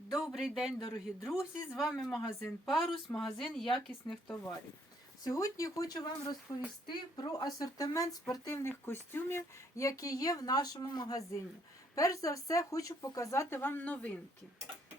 Добрий день, дорогі друзі! З вами магазин Парус, магазин якісних товарів. Сьогодні хочу вам розповісти про асортимент спортивних костюмів, які є в нашому магазині. Перш за все, хочу показати вам новинки.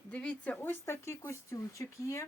Дивіться, ось такий костюмчик є.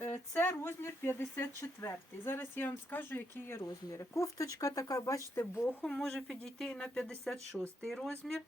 Е, Це розмір 54. Зараз я вам скажу, які є розміри. Кофточка така, бачите, бохом може підійти і на 56 розмір.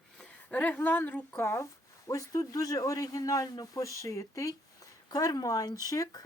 Реглан рукав. Ось тут дуже оригінально пошитий. Карманчик.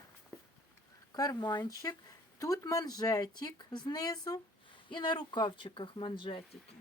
Карманчик. Тут манжетик знизу. І на рукавчиках манжетики.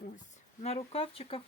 Ось. На рукавчиках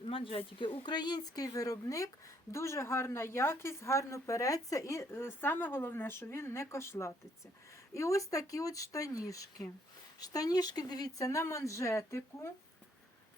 манжетики. Український виробник, дуже гарна якість, гарно переться, і е, саме головне, що він не кошлатиться. І ось такі от штанішки. Штанішки, дивіться, на манжетику.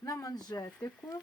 На манжетику.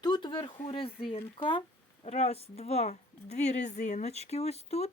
Тут вверху резинка. Раз, два, дві резиночки ось тут.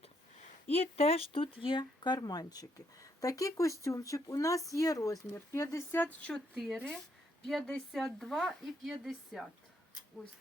І теж тут є карманчики. Такий костюмчик у нас є розмір 54, 52 і 50. Ось,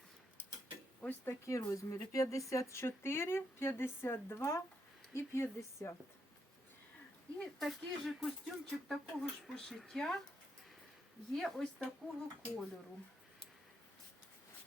ось такі розміри. 54, 52 і 50. І такий же костюмчик такого ж пошиття є ось такого кольору.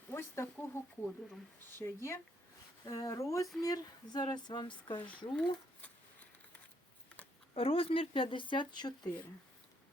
Ось такого кольору ще є. Е, Розмір, зараз вам скажу. Розмір 54.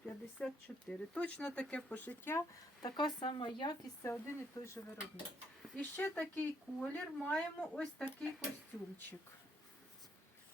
54. Точно таке пошиття, така сама якість, це один і той же виробник. І ще такий колір маємо ось такий костюмчик.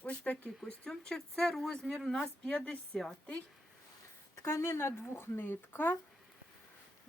Ось такий костюмчик. Це розмір у нас 50. Тканина двохнитка.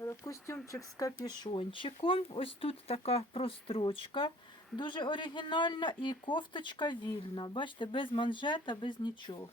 Е, Костюмчик з капішончиком. Ось тут така прострочка. Дуже оригінальна і кофточка вільна. Бачите, без манжета, без нічого.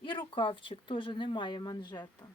І рукавчик теж немає манжета.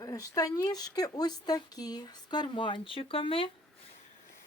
Е, Штанішки ось такі з карманчиками.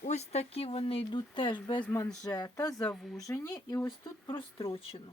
Ось такі вони йдуть теж без манжета, завужені. І ось тут прострочено.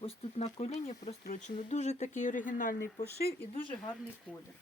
Ось тут на коліні прострочено. Дуже такий оригінальний пошив і дуже гарний колір.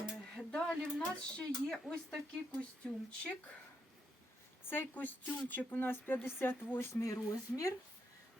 Е, Далі в нас ще є ось такий костюмчик. Цей костюмчик у нас 58 розмір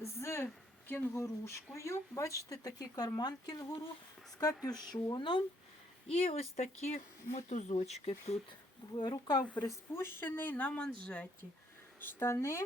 з кенгурушкою. Бачите, такий карман кенгуру з капюшоном. І ось такі мотузочки тут. Рукав приспущений на манжеті. Штани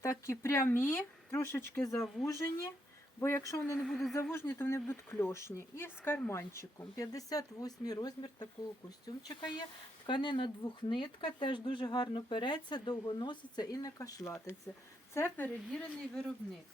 такі прямі, трошечки завужені. Бо якщо вони не будуть завужені, то вони будуть кльошні. І з карманчиком. 58 розмір такого костюмчика є. Тканина двохнитка, теж дуже гарно переться, довго носиться і не кашлатиться. Це перевірений виробник.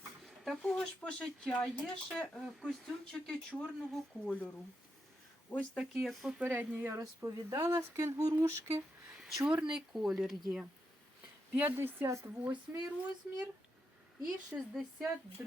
Такого ж пошиття є ще е, костюмчики чорного кольору. Ось такі, як попередньо я розповідала з кенгурушки. Чорний колір є. 58 розмір і 62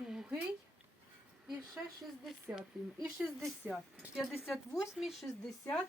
і ще 60 і 60. 58, 60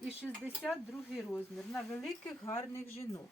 і 62 розмір на великих гарних жінок.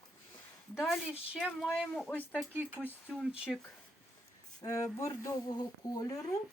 Далі ще маємо ось такий костюмчик е, бордового кольору.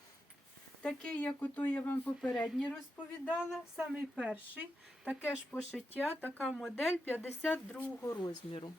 Такий, як ото я вам попередньо розповідала, самий перший, таке ж пошиття, така модель 52 розміру.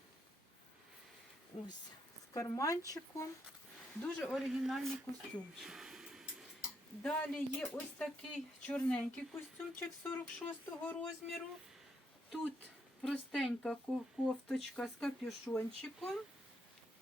Ось, з карманчиком. Дуже оригінальний костюмчик. Далі є ось такий чорненький костюмчик 46-го розміру. Тут простенька кофточка з капюшончиком.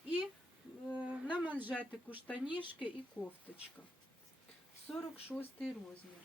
І е, на манжетику штанішки і кофточка. 46 розмір.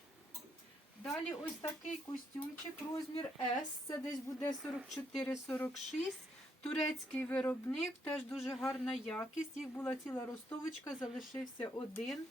Далі ось такий костюмчик, розмір S. Це десь буде 44-46. Турецький виробник, теж дуже гарна якість. Їх була ціла ростовочка, залишився один.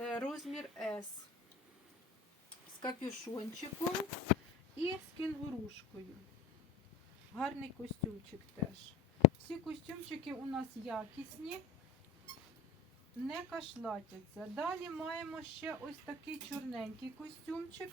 Е, Розмір S. З капюшончиком і з кенгурушкою. Гарний костюмчик теж. Всі костюмчики у нас якісні, не кашлатяться. Далі маємо ще ось такий чорненький костюмчик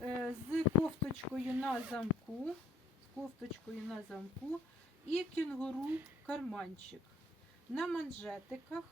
е, з кофточкою на замку. З кофточкою на замку і кінгуру карманчик. На манжетиках,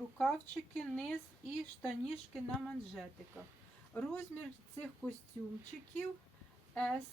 рукавчики, низ і штанішки на манжетиках. Розмір цих костюмчиків С,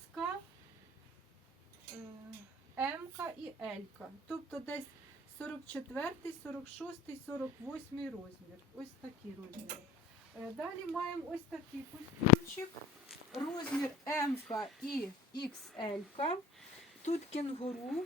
М і Л. Тобто десь 44, 46, 48 розмір. Ось такі розміри. Е, Далі маємо ось такий костюмчик. Розмір М і XL. Тут кенгуру,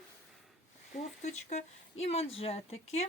кофточка і манжетики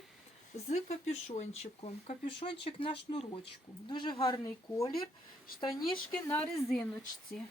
з капюшончиком. Капюшончик на шнурочку. Дуже гарний колір. Штанішки на резиночці.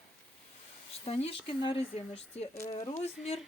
Штанішки на резиночці. Е, Розмір,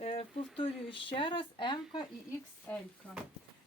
е, повторюю ще раз, М і XL.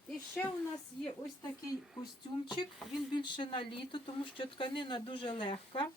І ще у нас є ось такий костюмчик. Він більше на літо, тому що тканина дуже легка.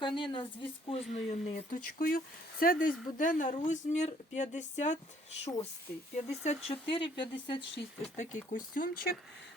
Тканина з віскозною ниточкою. Це десь буде на розмір 56, 54-56. Ось такий костюмчик.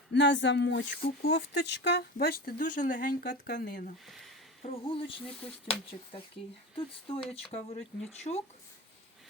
На замочку кофточка. Бачите, дуже легенька тканина. Прогулочний костюмчик такий. Тут стоячка, воротничок.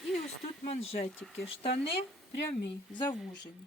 І ось тут манжетики. Штани прямі, завужені.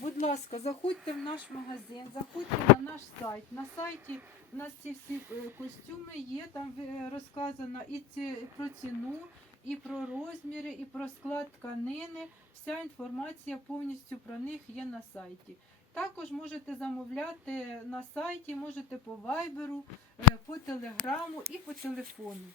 Будь ласка, заходьте в наш магазин, заходьте на наш сайт. На сайті у нас ці всі е, костюми є, там е, розказано і ці, про ціну, і про розміри, і про склад тканини. Вся інформація повністю про них є на сайті. Також можете замовляти на сайті, можете по вайберу, е, по телеграму і по телефону.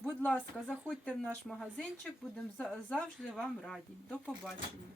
Будь ласка, заходьте в наш магазинчик, будемо завжди вам раді. До побачення.